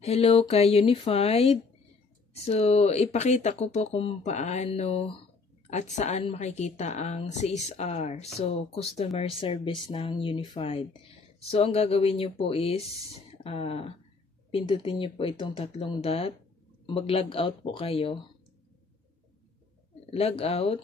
Hello ka Unified. So, ipakita ko po kung paano at saan makikita ang CSR. So, customer service ng Unified. So, ang gagawin nyo po is, uh, pindutin nyo po itong tatlong dot. Mag-log out po kayo. Log out.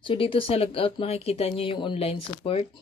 So, dito sa log out, makikita nyo yung online support.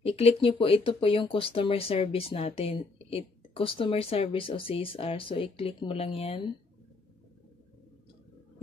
I-click nyo po, ito po yung customer service natin. It, customer service o CSR. So, i-click mo lang yan.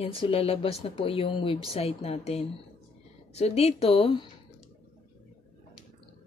Yan, so lalabas na po yung website natin. So, dito,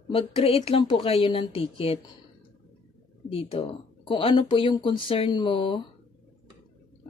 mag-create lang po kayo ng ticket. Dito. Kung ano po yung concern mo,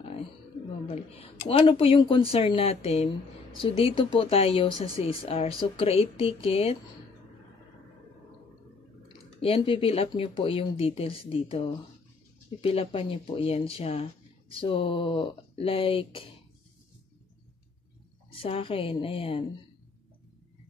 ay, babalik. Kung ano po yung concern natin, so dito po tayo sa CSR. So, create ticket. Yan, pipill up nyo po yung details dito. Pipill upan nyo po yan siya. So, like, sa akin, ayan.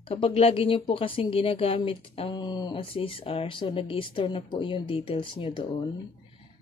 Kapag lagi nyo po kasing ginagamit ang CSR, so nag store na po yung details nyo doon.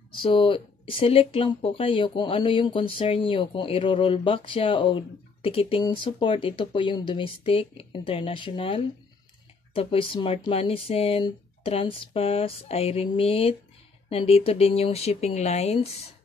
So, select lang po kayo kung ano yung concern nyo, kung i-roll back siya o ticketing support, ito po yung domestic, international. Tapos smart money send, Transpass, iRemit. Nandito din yung shipping lines.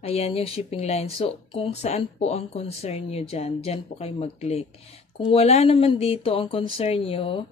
Ayan yung shipping lines. So, kung saan po ang concern nyo dyan, dyan po kayo mag-click. Kung wala naman dito ang concern nyo,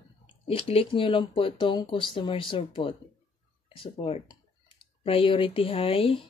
i-click nyo lang po itong customer support. Support. Priority high.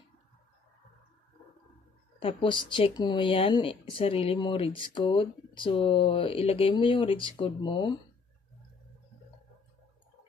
Tapos, check mo yan, sarili mo reach code. So, ilagay mo yung reach code mo.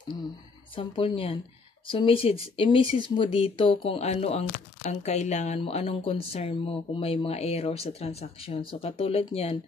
Mm sample niyan. So, message, i-message mo dito kung ano ang, ang kailangan mo, anong concern mo, kung may mga error sa transaction. So, katulad niyan,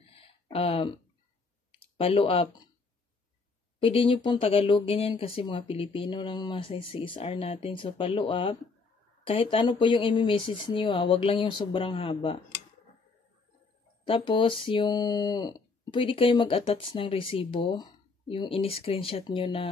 um, follow up. Pwede nyo pong Tagalogin yan kasi mga Pilipino lang mga CSR natin. So, follow up. Kahit ano po yung i-message niyo, ha, wag lang yung sobrang haba. Tapos, yung, pwede kayo mag-attach ng resibo, yung in-screenshot nyo na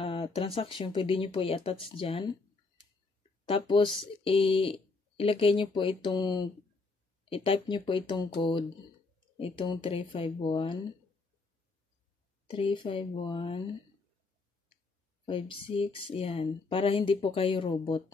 uh, transaction, pwede nyo po i-attach dyan. Tapos, i ilagay nyo po itong, i-type nyo po itong code. Itong 351. 351. 56. Yan. Para hindi po kayo robot.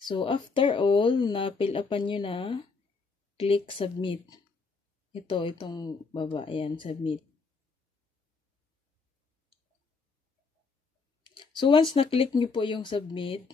So, after all, na fill upan nyo na, click submit. Ito, itong baba. Ayan, submit. So, once na-click nyo po yung submit,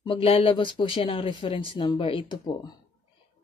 maglalabas po siya ng reference number. Ito po.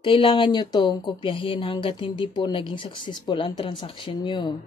Kailangan nyo tong kopyahin hanggat hindi po naging successful ang transaction nyo.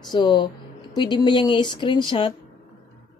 So, pwede mo yung i-screenshot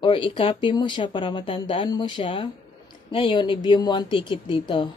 or i-copy mo siya para matandaan mo siya. Ngayon, i-view mo ang ticket dito.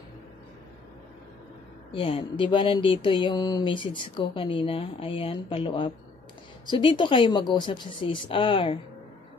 Yan. Di ba nandito yung message ko kanina? Ayan, follow up. So, dito kayo mag-usap sa CSR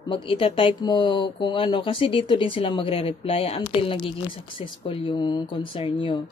mag-ita-type mo kung ano, kasi dito din sila magre-reply until nagiging successful yung concern nyo.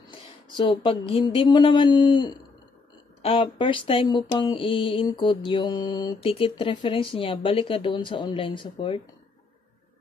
So, pag hindi mo naman uh, first time mo pang i-encode yung ticket reference niya, balik ka doon sa online support.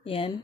Yan.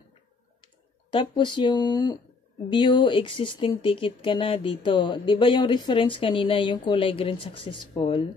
Tapos yung view existing ticket ka na dito. 'Di ba yung reference kanina yung kulay green successful?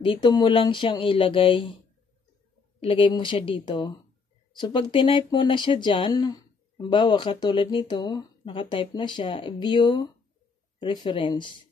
Dito mo lang siyang ilagay. Ilagay mo siya dito. So, pag tinype mo na siya dyan, bawa katulad nito, nakatype na siya, view reference.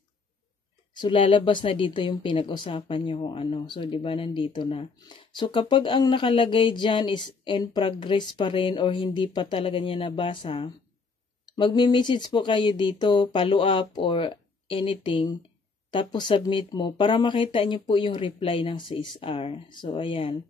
So, lalabas na dito yung pinag-usapan nyo kung ano. So, di ba nandito na. So, kapag ang nakalagay dyan is in progress pa rin or hindi pa talaga niya nabasa, magmi-message po kayo dito, follow up or anything, tapos submit mo para makita nyo po yung reply ng CSR. So, ayan.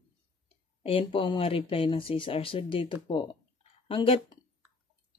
Ayan po ang mga reply ng CSR. So, dito po. Hanggat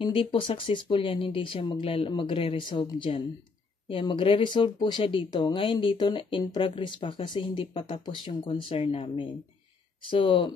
hindi po successful yan, hindi siya magre-resolve dyan. Yan, magre-resolve po siya dito. Ngayon dito, in progress pa kasi hindi pa tapos yung concern namin. So,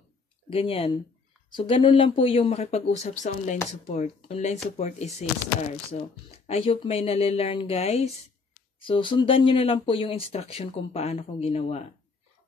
ganyan. So, ganun lang po yung makipag-usap sa online support. Online support is CSR. So, I hope may nalelearn guys. So, sundan nyo na lang po yung instruction kung paano ko ginawa.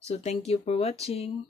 So, thank you for watching.